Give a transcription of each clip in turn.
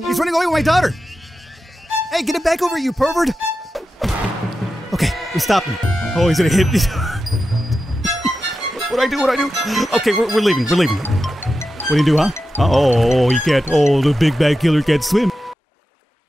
He's running away with my daughter. Hey, get it back over, you pervert. Okay, we stopped him. Oh, he's gonna hit me. what do I do? What do I do? Okay, we're, we're leaving. We're leaving. What do you do, huh? Uh oh, he can't. Oh, the big bad killer can't swim.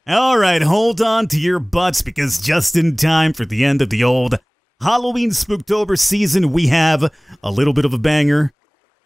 All right, hold on to your butts because just in time for the end of the old Halloween Spooktober season, we have a little bit of a banger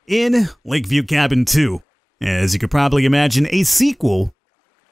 in Lakeview Cabin 2. As you could probably imagine, a sequel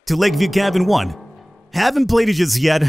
to Lakeview Cabin 1. Haven't played it just yet,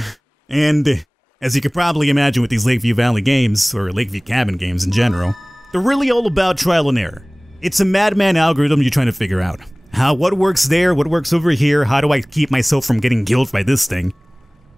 and as you could probably imagine with these Lakeview Valley games, or Lakeview Cabin games in general, they're really all about trial and error. It's a madman algorithm you're trying to figure out. How, what works there, what works over here, how do I keep myself from getting killed by this thing?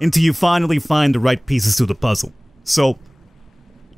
Until you finally find the right pieces to the puzzle. So,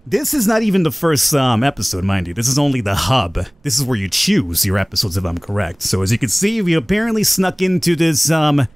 this is not even the first um, episode, mind you. This is only the hub. This is where you choose your episodes, if I'm correct. So as you can see, we apparently snuck into this um,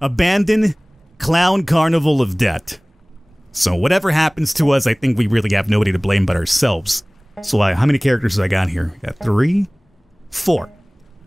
abandoned clown carnival of debt. So whatever happens to us, I think we really have nobody to blame but ourselves. So uh, how many characters have I got here? Got three? Four.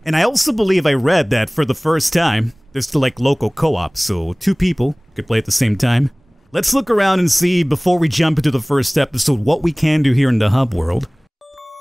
And I also believe I read that for the first time, there's still like local co-op, so two people could play at the same time. Let's look around and see, before we jump into the first episode, what we can do here in the hub world.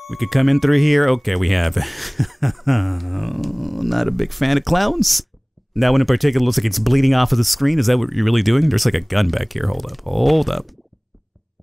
We could come in through here. Okay, we have... Not a big fan of clowns. That one in particular looks like it's bleeding off of the screen. Is that what you're really doing? There's like a gun back here. Hold up. Hold up.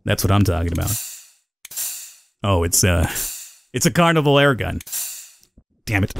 That's what I'm talking about. Oh, it's, uh... It's a carnival air gun. Damn it.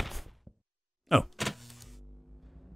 Oh.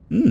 Hmm.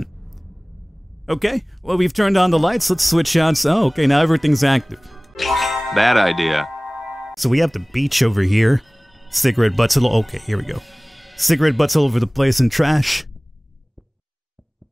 Okay, well, we've turned on the lights. Let's switch on. Oh, okay, now everything's active. Bad idea. So we have the beach over here. Cigarette butts all Okay, here we go. Cigarette butts all over the place and trash.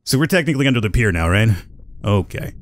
So we're technically under the pier now, right? Okay.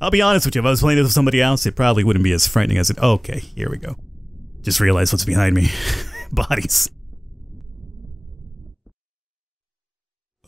I'll be honest with you, if I was playing this with somebody else, it probably wouldn't be as frightening as it- Okay, here we go. Just realized what's behind me. Bodies.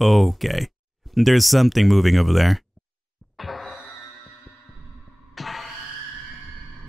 Okay. There's something moving over there.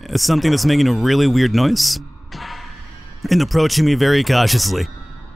It's something that's making a really weird noise and approaching me very cautiously.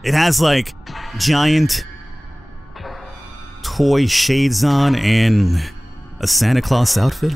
It has like giant toy shades on and a Santa Claus outfit.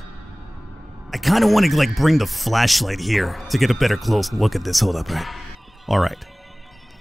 I kind of want to like bring the flashlight here to get a better close look at this. Hold up, right? All right.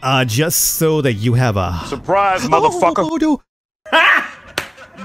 Uh, just so that you have a Surprise, motherfucker. Oh, oh, no.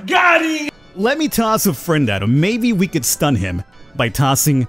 Got him! Let me toss a friend at him. Maybe we could stun him by tossing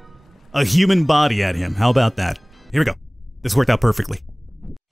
a human body at him. How about that? Here we go. This worked out perfectly.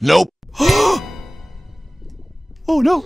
Nope. Oh no!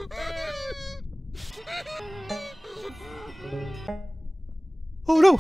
Oh no!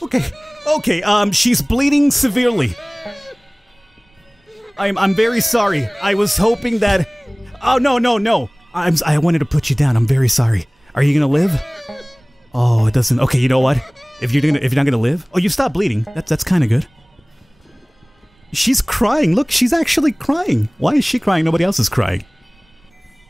Okay, okay, um, she's bleeding severely. I'm, I'm very sorry. I was hoping that. Oh no, no, no! I'm, I wanted to put you down. I'm very sorry. Are you gonna live? Oh, it doesn't. Okay, you know what? If you're gonna, if you're not gonna live, oh, you stopped bleeding. That's that's kind of good. She's crying. Look, she's actually crying. Why is she crying? Nobody else is crying.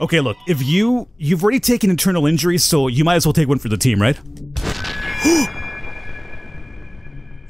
Okay, look, if you you've already taken internal injuries, so you might as well take one for the team, right?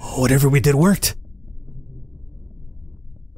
oh, whatever we did worked.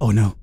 Oh no.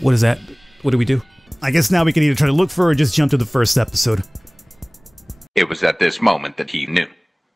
What is that? What do we do? I guess now we can either try to look for or just jump to the first episode. It was at this moment that he knew.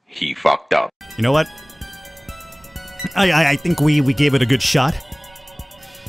He fucked up. You know what? I, I I think we we gave it a good shot.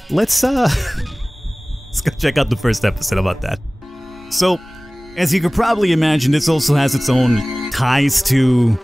Let's uh let's go check out the first episode about that. So, as you could probably imagine, this also has its own ties to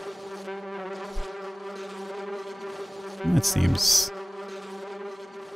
that seems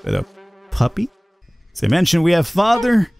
bit a puppy. As I mentioned, we have father,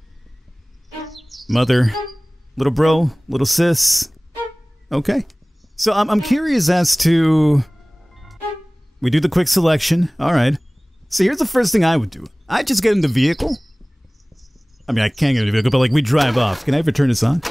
mother, little bro, little sis. Okay. So I'm, I'm curious as to... We do the quick selection. Alright. So here's the first thing I would do. I just get in the vehicle. I mean, I can't get in the vehicle, but like, we drive off. Can I ever turn this on?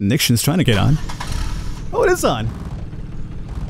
Nixon's trying to get on. Oh, it is on.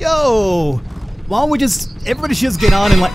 Yo! Why don't we just... Everybody should just get on and like...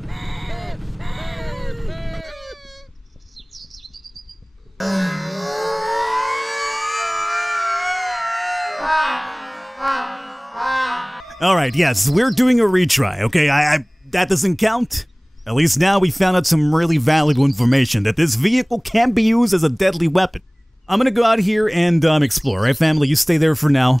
All right, yes, we're doing a retry. Okay, I, I that doesn't count. At least now we found out some really valuable information that this vehicle can be used as a deadly weapon. I'm gonna go out here and um, explore, right, family? You stay there for now.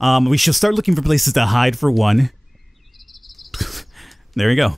Um, we should start looking for places to hide for one. there you go.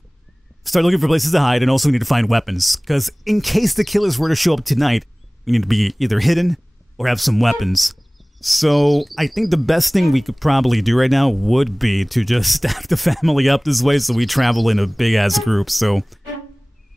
Start looking for places to hide, and also we need to find weapons. Because in case the killers were to show up tonight, we need to be either hidden or have some weapons. So I think the best thing we could probably do right now would be to just stack the family up this way so we travel in a big ass group. So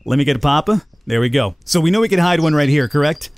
let me get a Papa. There we go. So we know we can hide one right here, correct?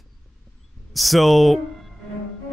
So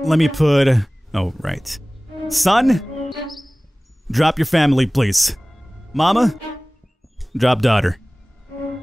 let me put. Oh, right. Son, drop your family, please. Mama, drop daughter.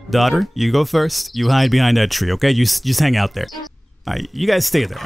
Daughter, you go first. You hide behind that tree, okay? You just hang out there. All right, you guys stay there.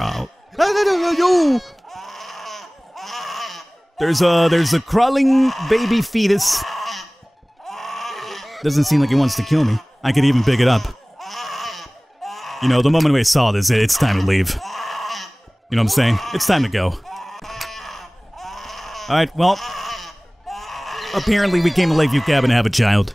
There's a there's a crawling baby fetus. Doesn't seem like he wants to kill me. I could even pick it up. You know, the moment we saw this, it's time to leave. You know what I'm saying? It's time to go. Alright, well. Apparently we came to Lakeview Cabin to have a child.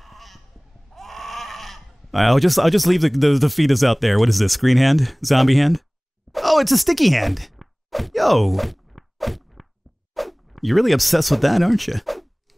I'll just I'll just leave the, the, the fetus out there. What is this? Green hand? Zombie hand? It's a sticky hand. Yo. You're really obsessed with that, aren't you?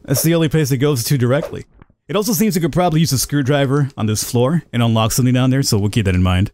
That's the only place it goes to directly. It also seems we could probably use a screwdriver on this floor and unlock something down there, so we'll keep that in mind.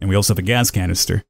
And we also have a gas canister.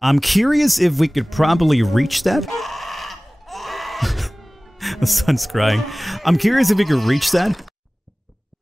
I'm curious if we could probably reach that. the son's crying. I'm curious if we could reach that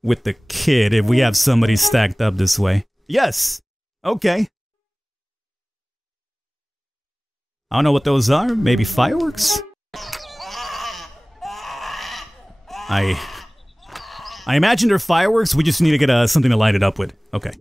with the kid if we have somebody stacked up this way. Yes. Okay. I don't know what those are. Maybe fireworks? I... I imagine they're fireworks. We just need to get uh, something to light it up with. Okay.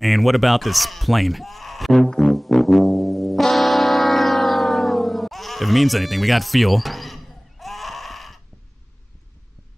And what about this plane? If it means anything, we got fuel.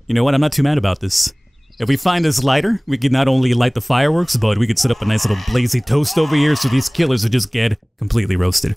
You know what? I'm not too mad about this. If we find this lighter, we could not only light the fireworks, but we could set up a nice little blazy toast over here so these killers would just get completely roasted.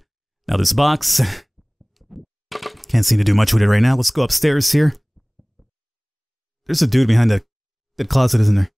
Now this box... Can't seem to do much with it right now. Let's go upstairs here. There's a dude behind that, that closet, isn't there?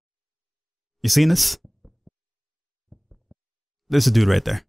You seen this? There's a dude right there.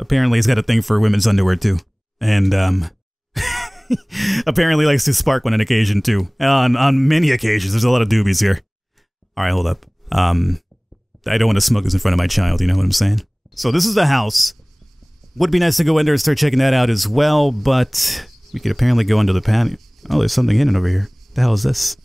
Apparently he's got a thing for women's underwear too. And, um... apparently likes to spark one an occasion too. On, on many occasions. There's a lot of doobies here. Alright, hold up. Um... I don't want to smoke this in front of my child, you know what I'm saying? So this is the house. Would be nice to go in there and start checking that out as well, but we could apparently go under the patio. Oh, there's something hidden over here. The hell is this?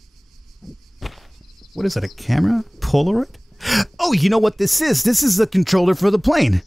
What is that, a camera? Polaroid? Oh, you know what this is? This is the controller for the plane.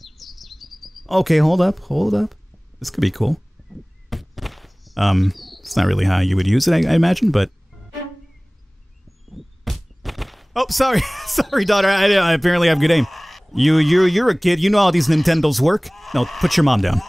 Okay, hold up, hold up. This could be cool. Um, it's not really how you would use it, I, I imagine, but... Oh, sorry, sorry, daughter. I, I apparently have good aim. You, you, you're a kid. You know how these Nintendos work. No, put your mom down.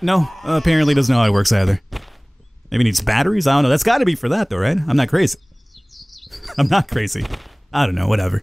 No, apparently doesn't know how it works either. Maybe needs batteries? I don't know. That's got to be for that, though, right? I'm not crazy. I'm not crazy. I don't know, whatever.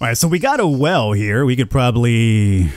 Alright, so we got a well here. We could probably...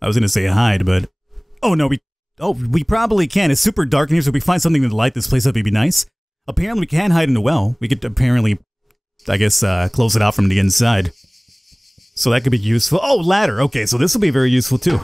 I was gonna say hide, but... Oh, no, we... Oh, we probably can. It's super dark in here, so if we find something to light this place up, it'd be nice. Apparently we can hide in the well. We could apparently, I guess, uh, close it out from the inside. So that could be useful. Oh, ladder! Okay, so this will be very useful, too.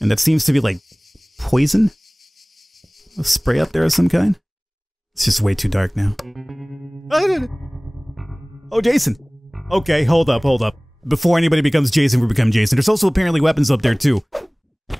And that seems to be, like, poison? A spray up there of some kind? It's just way too dark now. Oh, Jason. Okay, hold up, hold up. Before anybody becomes Jason, we become Jason. There's also apparently weapons up there too.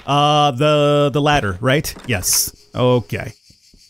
Uh, the the ladder, right? Yes. Okay.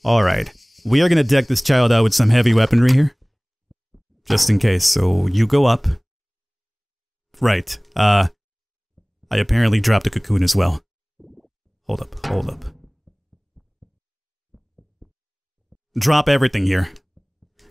All right. We are gonna deck this child out with some heavy weaponry here, just in case. So you go up. Right. Uh, I apparently dropped a cocoon as well. Hold up, hold up. Drop everything here.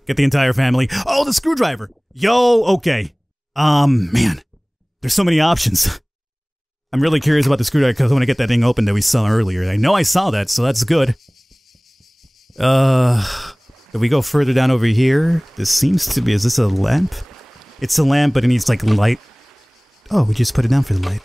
Get the entire family. Oh, the screwdriver. Yo, okay. Um, man, there's so many options. I'm really curious about the screwdriver because I want to get that thing open that we saw earlier. I know I saw that, so that's good. Uh, if we go further down over here, this seems to be, is this a lamp? It's a lamp, but it needs like light. Oh, we just put it down for the light.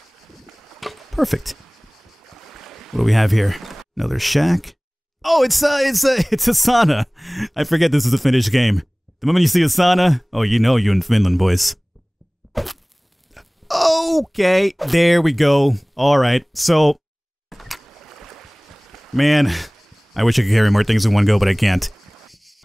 Perfect. What do we have here? Another shack. Oh, it's uh, it's a, it's a sauna. I forget this is a Finnish game. The moment you see a sauna, oh, you know you're in Finland, boys. Okay, there we go. All right, so, man, I wish I could carry more things in one go, but I can't.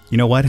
You know what?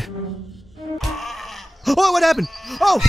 Oh, what happened? Oh,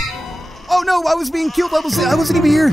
oh no, I was being killed. I was, I wasn't even here.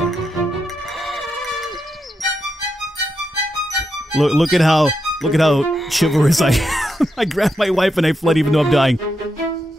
Look, look at how, look at how chivalrous I am. I grabbed my wife and I fled even though I'm dying.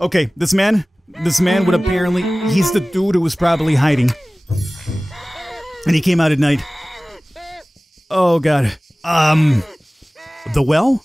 Okay, this man, this man would apparently, he's the dude who was probably hiding. And he came out at night. Oh god. Um, the well?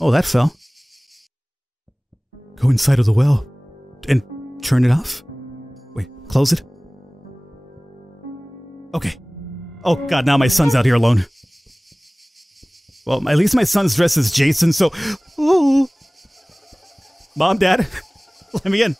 Oh, that fell. Go inside of the well and turn it off. Wait, close it. Okay. Oh god, now my son's out here alone. Well, at least my son's dressed as Jason, so. Ooh. Mom, Dad, let me in.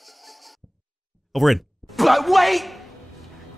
Oh, we're in. But wait!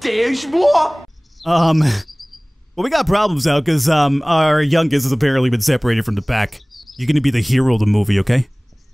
There's more! Um, well, we got problems now because um our youngest has apparently been separated from the pack. You're gonna be the hero of the movie, okay?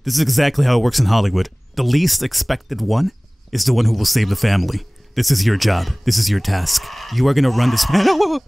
This is exactly how it works in Hollywood. The least expected one is the one who will save the family. This is your job. This is your task. You are gonna run this man.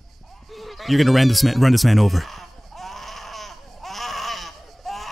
You're gonna run this man. Run this man over.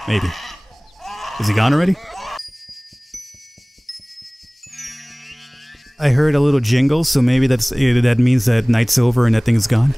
Maybe. Is he gone already? I heard a little jingle, so maybe that's eh, that means that night's over and that thing's gone.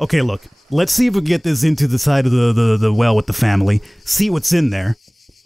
Okay, look. Let's see if we can get this into the side of the, the, the well with the family. See what's in there.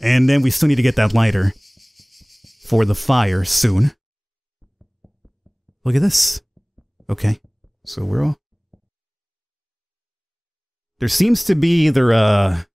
And then we still need to get that lighter for the fire soon. Look at this. Okay. So we're all... There seems to be either a,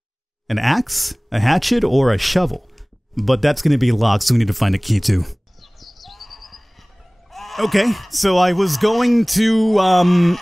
an axe, a hatchet, or a shovel. But that's going to be locked, so we need to find a key too. Okay, so I was going to, um...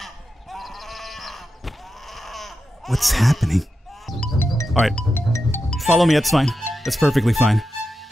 What's happening? Alright. Follow me, that's fine. That's perfectly fine.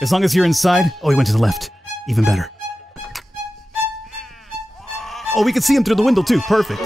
As long as you're inside... Oh, he went to the left. Even better. Oh, we can see him through the window too. Perfect.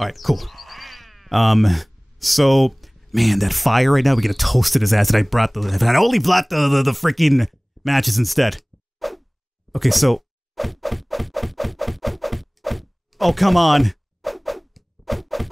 Alright, cool. Um, so... Man, that fire right now, we get a toasted his ass, and I brought the... I only brought the, the, the freaking matches instead. Okay, so... Oh, come on.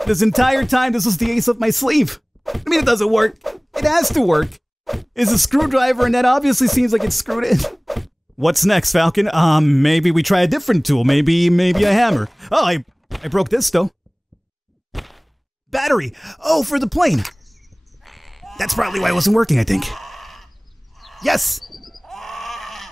This entire time, this was the ace up my sleeve. I mean, it doesn't work. It has to work. It's a screwdriver, and that obviously seems like it's screwed in. What's next, Falcon? Um, maybe we try a different tool. Maybe, maybe a hammer. Oh, I, I broke this, though. Battery! Oh, for the plane! That's probably why it wasn't working, I think. Yes!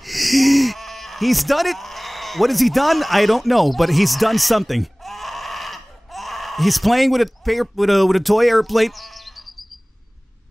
He's done it! What has he done? I don't know, but he's done something. He's playing with a with a with a toy airplane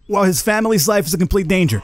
while his family's life is a complete danger.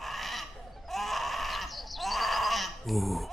Ooh.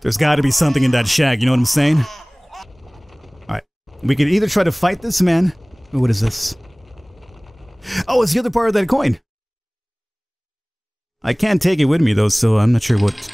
There's got to be something in that shack, you know what I'm saying? Alright. We could either try to fight this man. What is this? Oh, it's the other part of that coin. I can't take it with me, though, so I'm not sure what...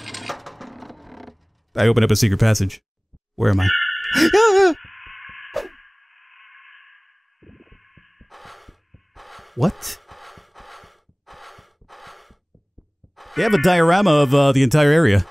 I open up a secret passage. Where am I? what? They have a diorama of uh, the entire area.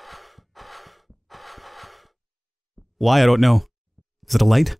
Why, I don't know. Is it a light?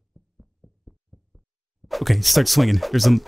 Okay, start swinging. There's a...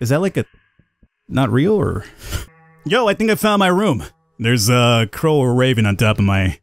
Is that like a... Not real, or... Yo, I think I found my room. There's a crow or raven on top of my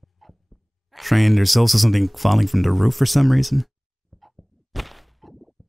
train. There's also something falling from the roof for some reason.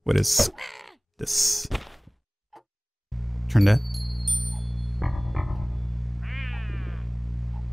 What is this? Turn that.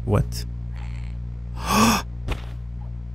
What?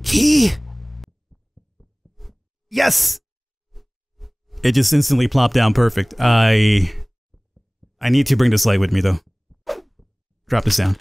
Key! Yes! It just instantly plopped down perfect. I... I need to bring this light with me, though. Drop this down.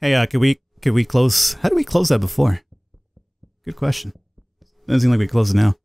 Hey, uh, could we... Could we close... How do we close that before? Good question. Doesn't seem like we close it now.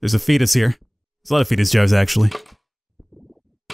There's a fetus here. There's a lot of fetus jars, actually.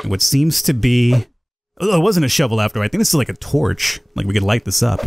And what seems to be... Oh, it wasn't a shovel after I think this is like a torch. Like, we could light this up.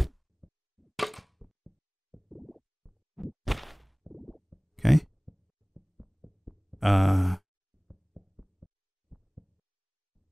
Okay. Uh...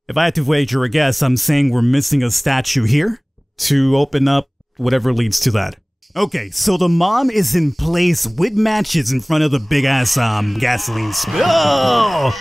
If I had to wager a guess, I'm saying we're missing a statue here to open up whatever leads to that. Okay, so the mom is in place with matches in front of the big ass um gasoline spill. Oh!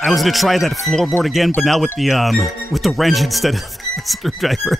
I was gonna try that floorboard again, but now with the um with the wrench instead of the screwdriver.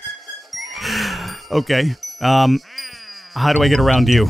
okay. Um how do I get around you?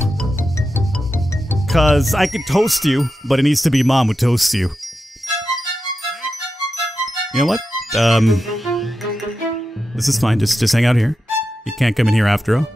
Cause I could toast you, but it needs to be mom who toasts you. You know what? Um This is fine, just just hang out here. He can't come in here after all.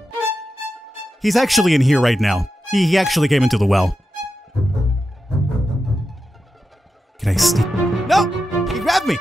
He's actually in here right now. He, he actually came into the well. Can I sneak? No! He grabbed me!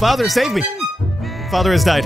Father, save me! Father has died.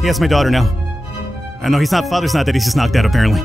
He has my daughter now. Uh, I know he's not. Father's not dead. He's just knocked out, apparently.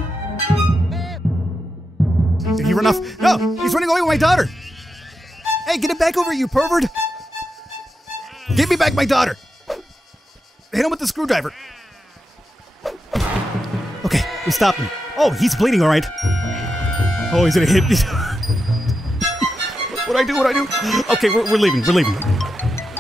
Did he run off? No! He's running away with my daughter! Hey, get it back over, you pervert! Give me back my daughter! Hit him with the screwdriver. Okay, we stopped him. Oh, he's bleeding, alright. Oh, he's gonna hit me. what I do? What I do? Okay, we're, we're leaving. We're leaving.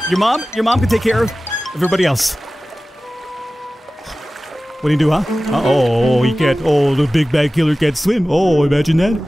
Your mom? Your mom can take care of everybody else. What do you do, huh? Uh oh, he can't. Oh, the big bad killer can't swim. Oh, imagine that.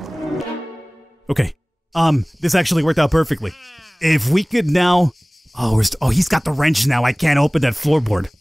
Okay. Um, this actually worked out perfectly. If we could now. Oh, oh, he's got the wrench now. I can't open that floorboard.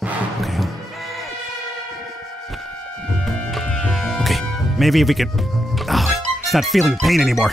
Okay. Okay. Maybe if we could. Oh, he's not feeling pain anymore.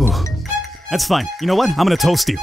Ooh. That's fine. You know what? I'm gonna toast you.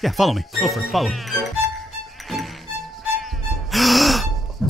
Yeah, follow me. Go for it. Follow.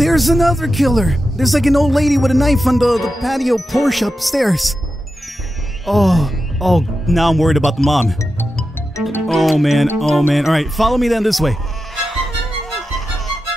There's another killer. There's like an old lady with a knife on the, the patio porch upstairs. Oh, oh, now I'm worried about the mom. Oh man, oh man. All right, follow me then this way.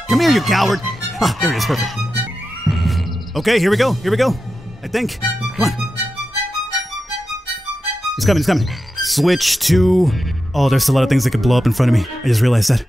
Come here, you coward. Ah, there he is. Perfect. Okay, here we go. Here we go. I think. Come on. He's coming. He's coming. Switch to. Oh, there's a lot of things that could blow up in front of me. I just realized that.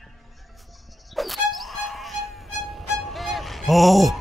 Oh!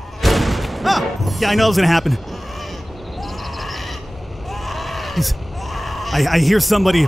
Ah! Yeah, I know it was gonna happen. He's. I, I hear somebody.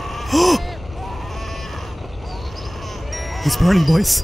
He's burning, boys.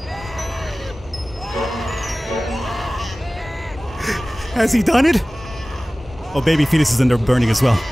Has he done it? Oh, baby fetus is in there burning as well.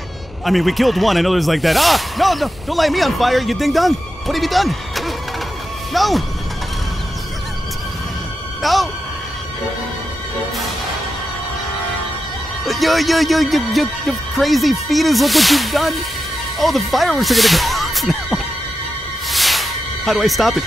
I mean, we killed one. I know there's like that. Ah! No, no! Don't light me on fire, you ding dong! What have you done? No! No! You, you, you, you, you, you crazy fetus, look what you've done! Oh, the fireworks are gonna go off now. How do I stop it?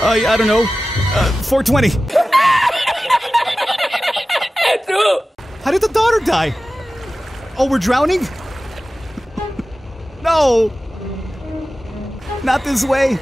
Uh, I don't know. Uh, 420. How did the daughter die? Oh, we're drowning? no! Not this way.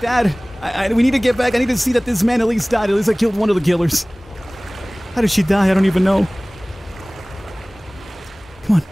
Dad, I, I, we need to get back. I need to see that this man at least died. At least I killed one of the killers. How did she die? I don't even know. Come on.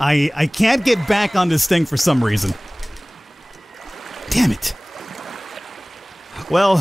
I I can't get back on this thing for some reason. Damn it. Well,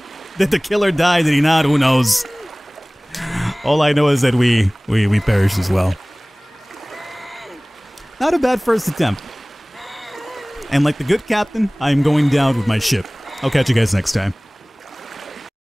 did the killer die? Did he not? Who knows? All I know is that we we we perished as well. Not a bad first attempt. And like the good captain, I am going down with my ship. I'll catch you guys next time.